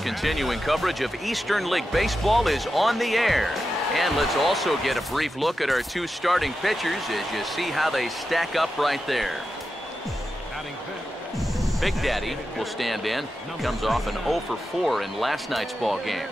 Continuing coverage of Eastern League Baseball is on the air. And let's also get a brief look at our two starting pitchers as you see how they stack up right there. Big Daddy will stand in. Comes off an 0 for 4 in last night's ball game.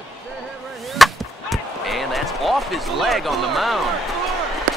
And that's off his leg on the mound.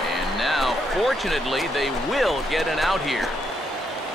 And now, fortunately, they will get an out here.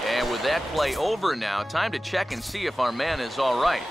And with that play over now, time to check and see if our man is all right.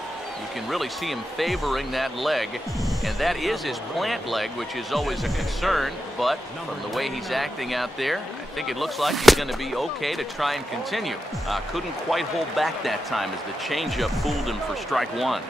You can really see him favoring that leg, and that is his plant leg, which is always a concern, but from the way he's acting out there, I think it looks like he's going to be okay to try and continue. Uh, couldn't quite hold back that time as the changeup fooled him for strike one.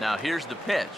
Now here's the pitch.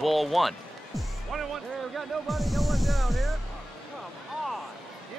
Ball one.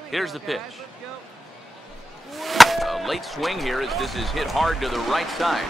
Here's the pitch. A late swing here as this is hit hard to the right side.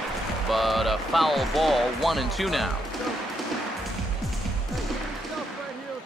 But a foul ball, one and two now.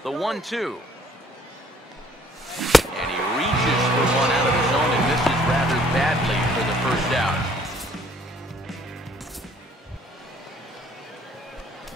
The one two. And he reaches for one out of the zone and misses rather badly for the first out.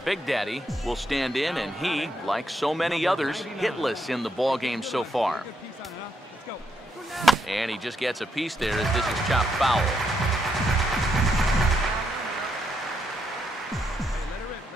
Big Daddy will stand in and he, like so many others, hitless in the ball game so far. And he just gets a piece there as this is chopped foul.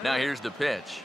Now here's the pitch.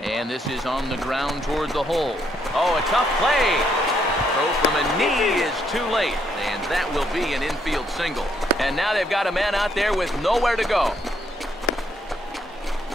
And this is on the ground toward the hole. Oh, a tough play. Throw from a knee is too late. And that will be an infield single. And now they've got a man out there with nowhere to go.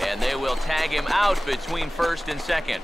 And they will tag him out between first and second.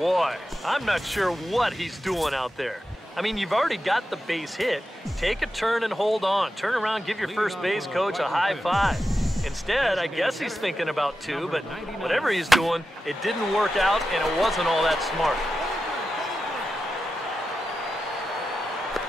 Boy, I'm not sure what he's doing out there. I mean, you've already got the base hit. Take a turn and hold on. Turn around, give your first base coach a high five. Instead, I guess he's thinking about two, but whatever he's doing, it didn't work out and it wasn't all that smart.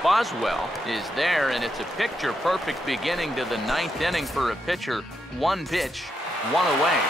Boswell is there, and it's a picture-perfect beginning to the ninth inning for a pitcher. One pitch, one away.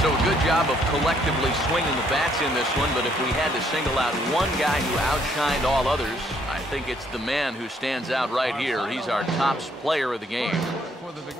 So a good job of collectively swinging the bats in this one, but if we had to single out one guy who outshined all others, I think it's the man who stands out right here. He's our tops player of the game.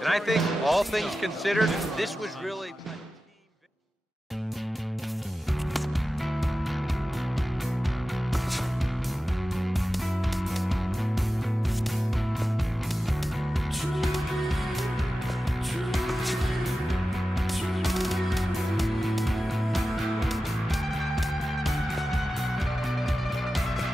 And I think all things considered, this was really...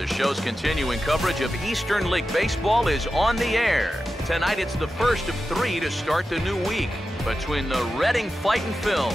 The show's continuing coverage of Eastern League Baseball is on the air. Tonight it's the first of three to start the new week between the Reading Fightin' Phils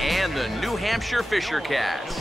and the New Hampshire Fisher Cats.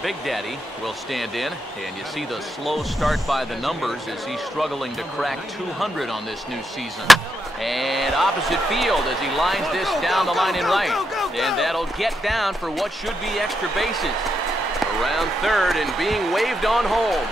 Big Daddy will stand in, and you see the slow start by the numbers as he's struggling to crack 200 on this new season. And opposite field as he lines this down the line in right. And that'll get down for what should be extra bases. Around third and being waved on home.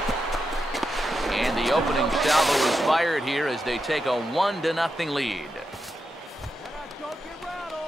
And the opening salvo is fired here as they take a one to nothing lead.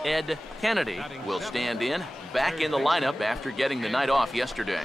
Ed Kennedy will stand in, back in the lineup after getting the night off yesterday.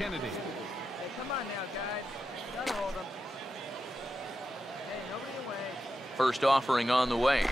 First offering on the way.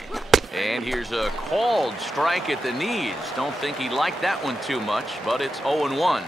And here's a called strike at the knees. Don't think he liked that one too much, but it's 0-1.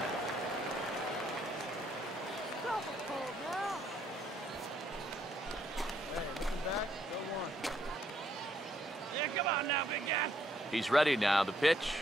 He's ready now. The pitch.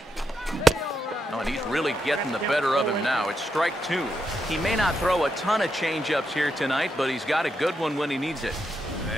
Oh, and he's really getting the better of him now. It's strike two. He may not throw a ton of changeups here tonight, but he's got a good one when he needs it.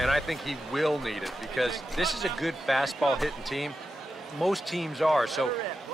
And I think he will need it because this is a good fastball hitting team. Most teams are. So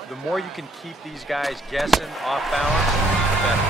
the more you can keep these guys guessing off balance, the better.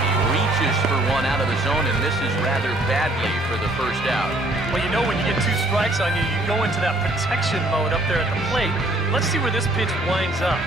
He reaches for one out of the zone and misses rather badly for the first out. Well, you know when you get two strikes on you, you go into that protection mode up there at the plate. Let's see where this pitch winds up.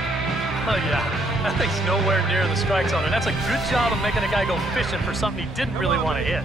Oh, yeah. That thing's nowhere near the strike zone, and that's a good job of making a guy go fishing for something he didn't really want to hit.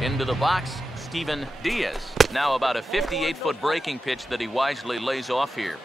Into the box, Steven Diaz. Now about a 58-foot breaking pitch that he wisely lays off here.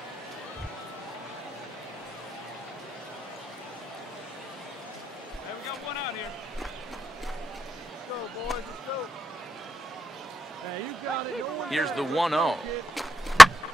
Here's the 1-0.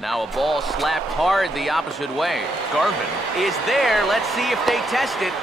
Now a ball slapped hard the opposite way. Garvin is there. Let's see if they test it.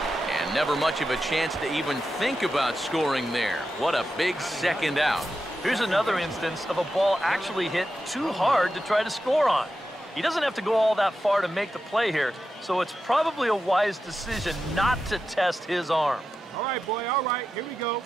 And never much of a chance to even think about scoring there. What a big second out. Here's another instance of a ball actually hit too hard to try to score on. He doesn't have to go all that far to make the play here, so it's probably a wise decision not to test his arm. All right, boy, all right, here we go.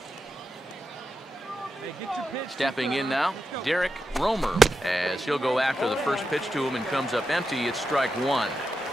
Hey, pitch, Stepping in now, Derek Romer, as he'll go after the first pitch to him and comes up empty. It's strike one.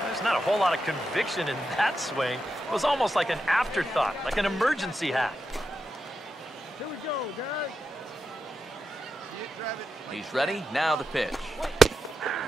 There's not a whole lot of conviction in that swing. It was almost like an afterthought, like an emergency hack. Here we go, guys. He's ready. Now the pitch.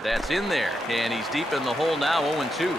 That's in there, and he's deep in the hole now, 0-2.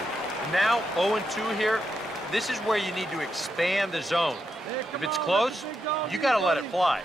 Now 0-2 here. This is where you need to expand the zone. If it's close, you got to let it fly.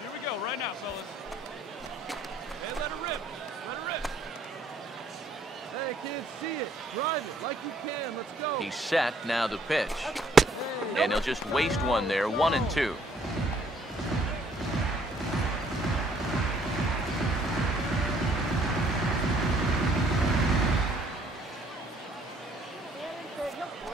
Here we go, right now, fellas. Hey, let it rip. Let it rip. Hey, see it. Drive it like you can. Let's go. He's set. Now the pitch. And he'll just waste one there, one and two.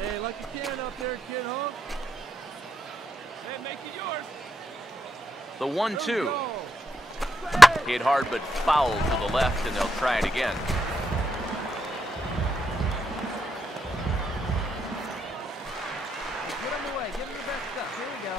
Hey, like you can up there, kid, huh? Hey, make it yours. The one-two. Hit hard but foul to the left, and they'll try it again. Get him away. Give him your best stuff. Here we go.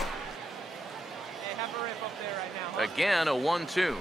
Hey, have a rip up there right now. Again, a one-two.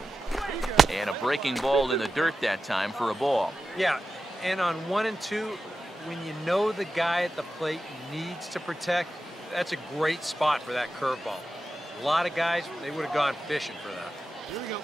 And a breaking ball in the dirt that time for a ball. Yeah, and on one and two, when you know the guy at the plate needs to protect, that's a great spot for that curveball. A lot of guys, they would have gone fishing for that. Here we go.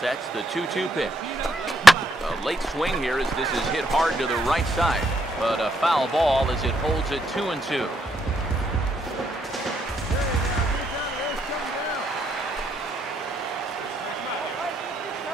Sets the 2-2 pitch. A late swing here as this is hit hard to the right side. But a foul ball as it holds it 2 and 2.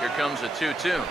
Here comes a 2-2.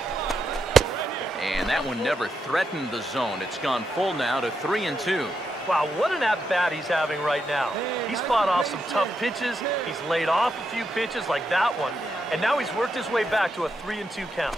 And that one never threatened the zone. It's gone full now to 3 and 2. Wow, what an at-bat he's having right now. He's fought off some tough pitches. He's laid off a few pitches like that one. And now he's worked his way back to a 3 and 2 count.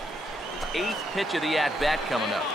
Eighth pitch of the at-bat coming up.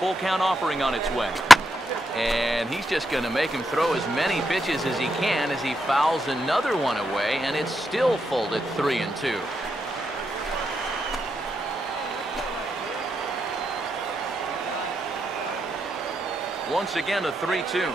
Full count offering on its way. And he's just going to make him throw as many pitches as he can as he fouls another one away, and it's still folded three and two. Once again, a 3-2.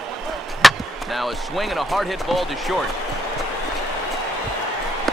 Now a swing and a hard hit ball to short.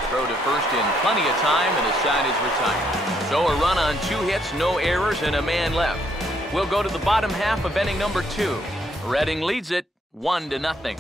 Throw to first in plenty of time, and the side is retired. So a run on two hits, no errors, and a man left. We'll go to the bottom half of inning number two. Reading leads it one to nothing.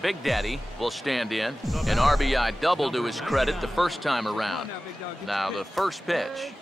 Big Daddy will stand in. An RBI double to his credit the first time around. Now the first pitch.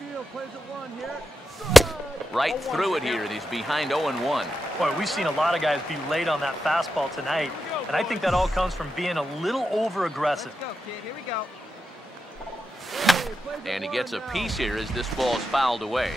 Right through it here, and he's behind 0-1. Boy, we've seen a lot of guys be late on that fastball tonight, and I think that all comes from being a little over-aggressive. And he gets a piece here as this ball's fouled away.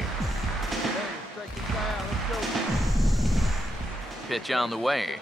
Pitch on the way.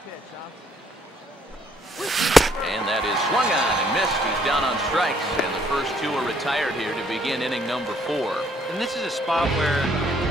And that is swung on and missed. He's down on strikes, and the first two are retired here to begin inning number four. And this is a spot where,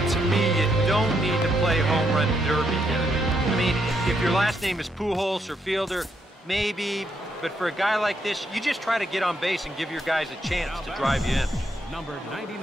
to me, you don't need to play home run derby. I mean, if your last name is Pujols or Fielder, maybe, but for a guy like this, you just try to get on base and give your guys a chance to drive you in. Number 99.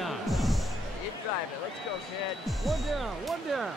You drive it. Let's go, Ted. One down, one down.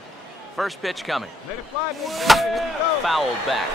First pitch coming. Let it fly, boy. Here. Fouled back.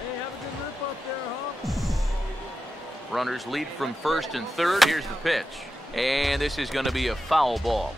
Hey, have a good rip up there, huh? Runners lead from first and third. Here's the pitch. And this is going to be a foul ball.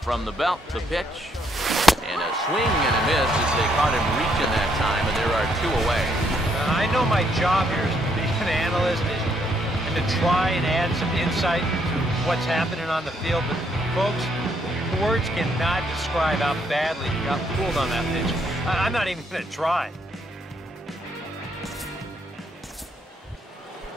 From the belt, the pitch. And a swing and a miss as they caught him reaching that time, and there are two away. Uh, I know my job here is to be an analyst and, and to try and add some insight to what's happening on the field, but folks, words cannot describe how badly he got fooled on that pitch. I, I'm not even going to try.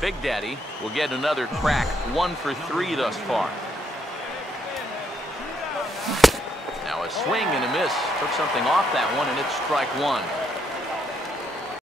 Big Daddy will get another crack, one for three thus far. Now a swing and a miss. Took something off that one, and it's strike one.